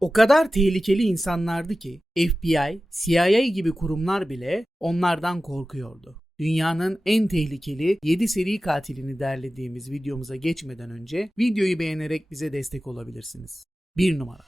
O kadar tehlikeli insanlardı ki FBI, CIA gibi kurumlar bile onlardan korkuyordu. Dünyanın en tehlikeli 7 seri katilini derlediğimiz videomuza geçmeden önce videoyu beğenerek bize destek olabilirsiniz. 1 numara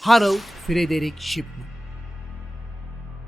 Harold Frederick Shipman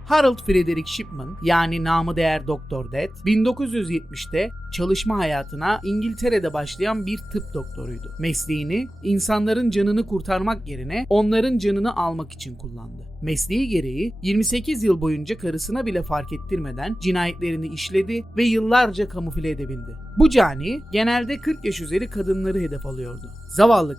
Harold Frederick Shipman yani namı değer Doktor Death 1970'te çalışma hayatına İngiltere'de başlayan bir tıp doktoruydu. Mesleğini insanların canını kurtarmak yerine onların canını almak için kullandı. Mesleği gereği 28 yıl boyunca karısına bile fark ettirmeden cinayetlerini işledi ve yıllarca kamufle edebildi. Bu cani genelde 40 yaş üzeri kadınları hedef alıyordu. Zavallı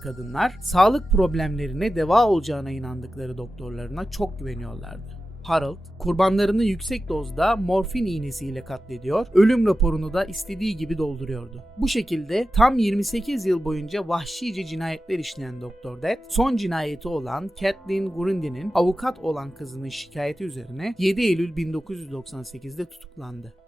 kadınlar sağlık problemlerine deva olacağına inandıkları doktorlarına çok güveniyorlardı. Harold, kurbanlarını yüksek dozda morfin iğnesiyle katlediyor, ölüm raporunu da istediği gibi dolduruyordu. Bu şekilde tam 28 yıl boyunca vahşice cinayetler işleyen Doktor Death, son cinayeti olan Kathleen Grundy'nin avukat olan kızının şikayeti üzerine 7 Eylül 1998'de tutuklandı.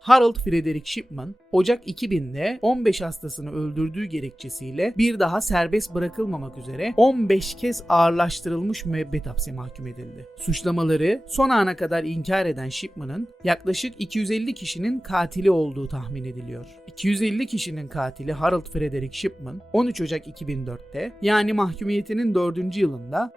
Harold Frederick Shipman, Ocak 2000'de 15 hastasını öldürdüğü gerekçesiyle bir daha serbest bırakılmamak üzere 15 kez ağırlaştırılmış müebbet hapse mahkum edildi. Suçlamaları son ana kadar inkar eden Shipman'ın yaklaşık 250 kişinin katili olduğu tahmin ediliyor. 250 kişinin katili Harold Frederick Shipman 13 Ocak 2004'te yani mahkumiyetinin 4. yılında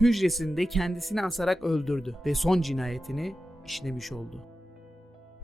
hücresinde kendisini asarak öldürdü ve son cinayetini işlemiş oldu.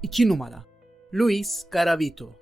2 numara Luis Garavito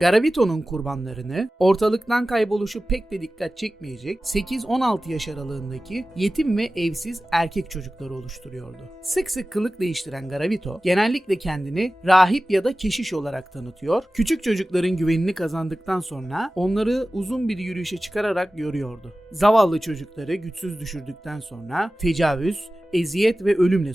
Garavito'nun kurbanlarını ortalıktan kayboluşu pek de dikkat çekmeyecek 8-16 yaş aralığındaki yetim ve evsiz erkek çocukları oluşturuyordu. Sık sık kılık değiştiren Garavito genellikle kendini rahip ya da keşiş olarak tanıtıyor. Küçük çocukların güvenini kazandıktan sonra onları uzun bir yürüyüşe çıkararak yoruyordu. Zavallı çocukları güçsüz düşürdükten sonra tecavüz, eziyet ve ölümle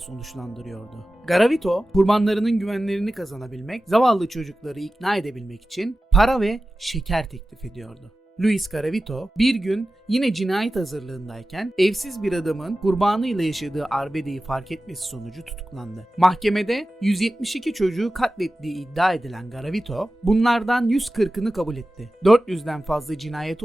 sonuçlandırıyordu. Garavito, kurbanlarının güvenlerini kazanabilmek, zavallı çocukları ikna edebilmek için para ve şeker teklif ediyordu. Luis Garavito bir gün yine cinayet hazırlığındayken evsiz bir adamın kurbanıyla yaşadığı arbedeyi fark etmesi sonucu tutuklandı. Mahkemede 172 çocuğu katlettiği iddia edilen Garavito bunlardan 140'ını kabul etti. 400'den fazla cinayeti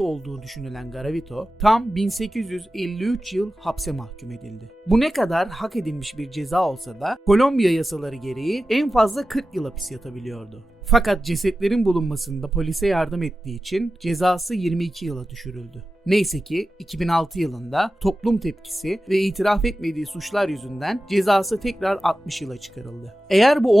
olduğu düşünülen Garavito tam 1853 yıl hapse mahkum edildi. Bu ne kadar hak edilmiş bir ceza olsa da Kolombiya yasaları gereği en fazla 40 yıl hapis yatabiliyordu. Fakat cesetlerin bulunmasında polise yardım ettiği için cezası 22 yıla düşürüldü. Neyse ki 2006 yılında toplum tepkisi ve itiraf etmediği suçlar yüzünden cezası tekrar 60 yıla çıkarıldı. Eğer bu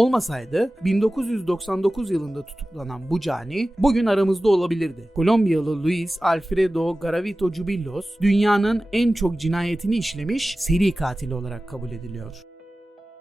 olmasaydı 1999 yılında tutuklanan bu cani bugün aramızda olabilirdi. Kolombiyalı Luis Alfredo Garavito Jubilos dünyanın en çok cinayetini işlemiş seri katili olarak kabul ediliyor.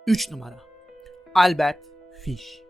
3 numara Albert Fish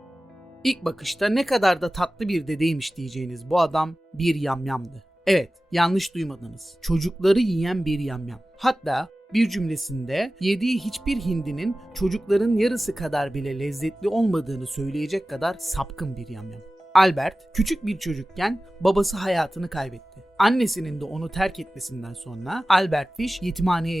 İlk bakışta ne kadar da tatlı bir dedeymiş diyeceğiniz bu adam bir yamyamdı. Evet, yanlış duymadınız. Çocukları yiyen bir yamyam. Hatta bir cümlesinde yediği hiçbir hindinin çocukların yarısı kadar bile lezzetli olmadığını söyleyecek kadar sapkın bir yamyam. Albert küçük bir çocukken babası hayatını kaybetti. Annesinin de onu terk etmesinden sonra Albert Fish yetimhaneye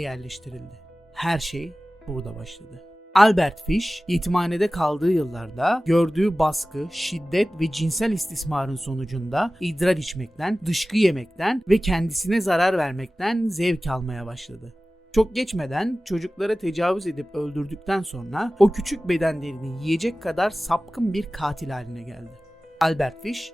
yerleştirildi. Her şey burada başladı. Albert Fish yetimhanede kaldığı yıllarda gördüğü baskı, şiddet ve cinsel istismarın sonucunda idrar içmekten, dışkı yemekten ve kendisine zarar vermekten zevk almaya başladı. Çok geçmeden çocuklara tecavüz edip öldürdükten sonra o küçük bedenlerini yiyecek kadar sapkın bir katil haline geldi. Albert Fish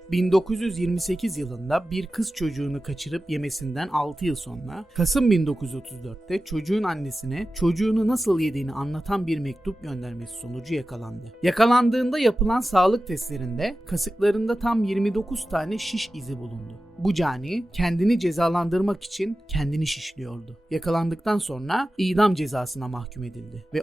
1928 yılında bir kız çocuğunu kaçırıp yemesinden 6 yıl sonra Kasım 1934'te çocuğun annesine çocuğunu nasıl yediğini anlatan bir mektup göndermesi sonucu yakalandı. Yakalandığında yapılan sağlık testlerinde kasıklarında tam 29 tane şiş izi bulundu. Bu cani kendini cezalandırmak için kendini şişliyordu. Yakalandıktan sonra idam cezasına mahkum edildi ve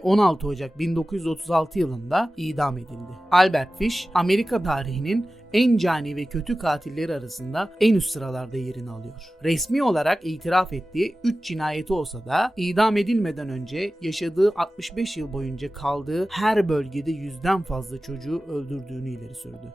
16 Ocak 1936 yılında idam edildi. Albert Fish Amerika tarihinin en cani ve kötü katilleri arasında en üst sıralarda yerini alıyor. Resmi olarak itiraf ettiği 3 cinayeti olsa da idam edilmeden önce yaşadığı 65 yıl boyunca kaldığı her bölgede yüzden fazla çocuğu öldürdüğünü ileri sürdü.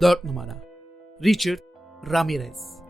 4 numara Richard Ramirez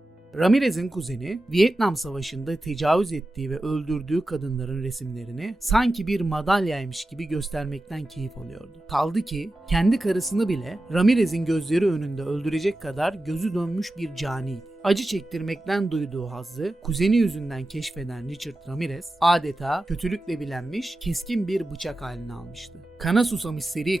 Ramirez'in kuzeni Vietnam Savaşı'nda tecavüz ettiği ve öldürdüğü kadınların resimlerini sanki bir madalyaymış gibi göstermekten keyif alıyordu. Kaldı ki kendi karısını bile Ramirez'in gözleri önünde öldürecek kadar gözü dönmüş bir caniydi. Acı çektirmekten duyduğu hazzı kuzeni yüzünden keşfeden Richard Ramirez adeta kötülükle bilenmiş keskin bir bıçak haline almıştı. Kana susamış seri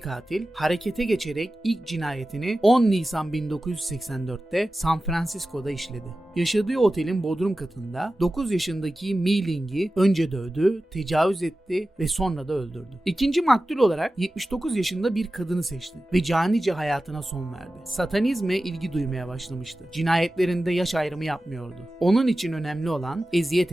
katil harekete geçerek ilk cinayetini 10 Nisan 1984'te San Francisco'da işledi. Yaşadığı otelin bodrum katında 9 yaşındaki Mi önce dövdü, tecavüz etti ve sonra da öldürdü. İkinci maktul olarak 79 yaşında bir kadını seçti ve canice hayatına son verdi. Satanizme ilgi duymaya başlamıştı. Cinayetlerinde yaş ayrımı yapmıyordu. Onun için önemli olan eziyet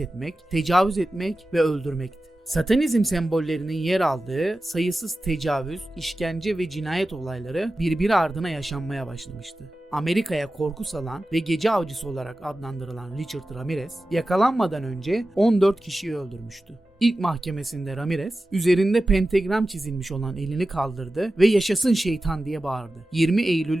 etmek, tecavüz etmek ve öldürmekti. Satanizm sembollerinin yer aldığı sayısız tecavüz, işkence ve cinayet olayları birbiri ardına yaşanmaya başlamıştı. Amerika'ya korku salan ve gece avcısı olarak adlandırılan Richard Ramirez yakalanmadan önce 14 kişiyi öldürmüştü. İlk mahkemesinde Ramirez üzerinde pentagram çizilmiş olan elini kaldırdı ve yaşasın şeytan diye bağırdı. 20 Eylül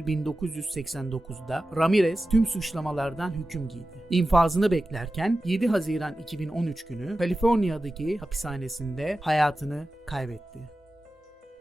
1989'da Ramirez tüm suçlamalardan hüküm giydi. İnfazını beklerken 7 Haziran 2013 günü Kaliforniya'daki hapishanesinde hayatını kaybetti.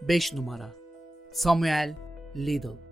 5 numara Samuel Liddell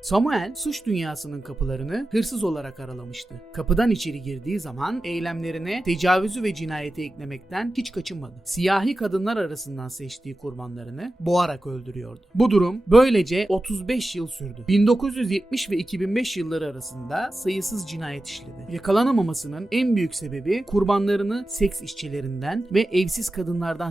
Samuel suç dünyasının kapılarını hırsız olarak aralamıştı. Kapıdan içeri girdiği zaman eylemlerine tecavüzü ve cinayeti eklemekten hiç kaçınmadı. Siyahi kadınlar arasından seçtiği kurbanlarını boğarak öldürüyordu. Bu durum böylece 35 yıl sürdü. 1970 ve 2005 yılları arasında sayısız cinayet işledi. Yakalanamamasının en büyük sebebi kurbanlarını seks işçilerinden ve evsiz kadınlardan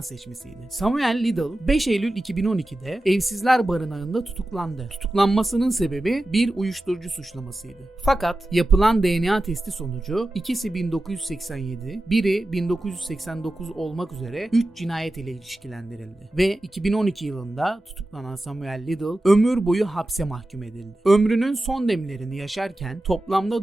seçmesiydi. Samuel Liddell 5 Eylül 2012'de evsizler barınağında tutuklandı. Tutuklanmasının sebebi bir uyuşturucu suçlamasıydı. Fakat yapılan DNA testi sonucu ikisi 1987, biri 1989 olmak üzere 3 cinayet ile ilişkilendirildi. Ve 2012 yılında tutuklanan Samuel Liddell ömür boyu hapse mahkum edildi. Ömrünün son demlerini yaşarken toplamda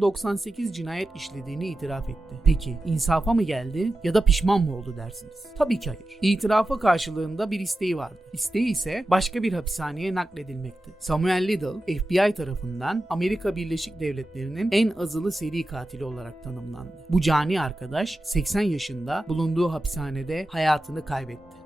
98 cinayet işlediğini itiraf etti. Peki insafa mı geldi ya da pişman mı oldu dersiniz? Tabii ki hayır. İtirafı karşılığında bir isteği vardı. İsteği ise başka bir hapishaneye nakledilmekti. Samuel Liddell FBI tarafından Amerika Birleşik Devletleri'nin en azılı seri katili olarak tanımlandı. Bu cani arkadaş 80 yaşında bulunduğu hapishanede hayatını kaybetti.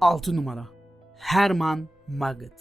6 numara Herman Maggot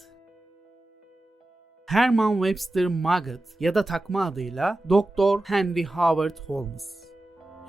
Herman Webster Maggot ya da takma adıyla Dr. Henry Howard Holmes.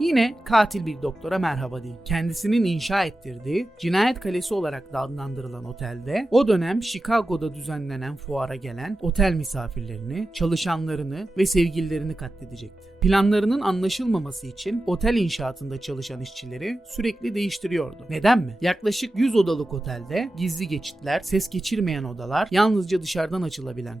Yine katil bir doktora merhaba değil. Kendisinin inşa ettirdiği cinayet kalesi olarak da adlandırılan otelde o dönem Chicago'da düzenlenen fuara gelen otel misafirlerini, çalışanlarını ve sevgililerini katledecekti. Planlarının anlaşılmaması için otel inşaatında çalışan işçileri sürekli değiştiriyordu. Neden mi? Yaklaşık 100 odalık otelde gizli geçitler, ses geçirmeyen odalar, yalnızca dışarıdan açılabilen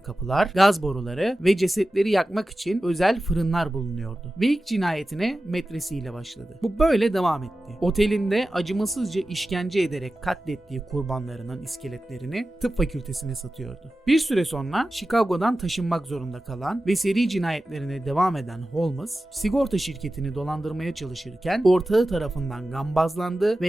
kapılar, gaz boruları ve cesetleri yakmak için özel fırınlar bulunuyordu. Ve ilk cinayetine metresiyle başladı. Bu böyle devam etti. Otelinde acımasızca işkence ederek katlettiği kurbanlarının iskeletlerini tıp fakültesine satıyordu. Bir süre sonra Chicago'dan taşınmak zorunda kalan ve seri cinayetlerine devam eden Holmes, sigorta şirketini dolandırmaya çalışırken ortağı tarafından gambazlandı ve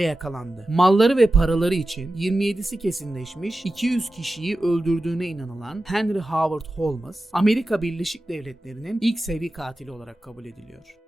yakalandı. Malları ve paraları için 27'si kesinleşmiş 200 kişiyi öldürdüğüne inanılan Henry Howard Holmes, Amerika Birleşik Devletleri'nin ilk seri katili olarak kabul ediliyor.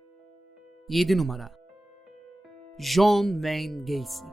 7 numara John Wayne Gacy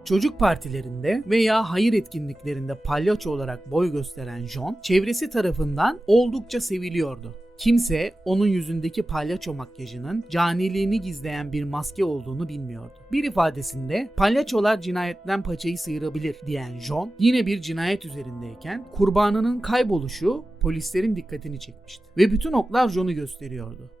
Çocuk partilerinde veya hayır etkinliklerinde palyaço olarak boy gösteren John, çevresi tarafından oldukça seviliyordu. Kimse onun yüzündeki palyaço makyajının caniliğini gizleyen bir maske olduğunu bilmiyordu. Bir ifadesinde palyaçolar cinayetten paçayı sıyırabilir diyen John yine bir cinayet üzerindeyken kurbanının kayboluşu polislerin dikkatini çekmişti. Ve bütün oklar John'u gösteriyordu.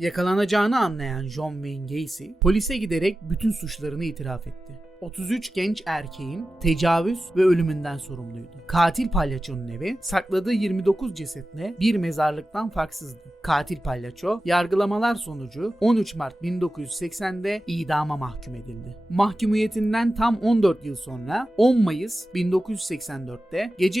Yakalanacağını anlayan John Wayne Gacy polise giderek bütün suçlarını itiraf etti. 33 genç erkeğin tecavüz ve ölümünden sorumluydu. Katil palyaçonun evi sakladığı 29 cesetle bir mezarlıktan farksızdı. Katil palyaço yargılamalar sonucu 13 Mart 1980'de idama mahkum edildi. Mahkumiyetinden tam 14 yıl sonra 10 Mayıs 1984'te gece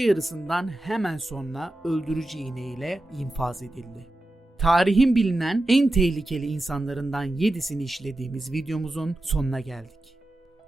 yarısından hemen sonra öldürücü iğneyle infaz edildi. Tarihin bilinen en tehlikeli insanlarından 7'sini işlediğimiz videomuzun sonuna geldik.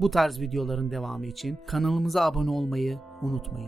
Bu tarz videoların devamı için kanalımıza abone olmayı unutmayın.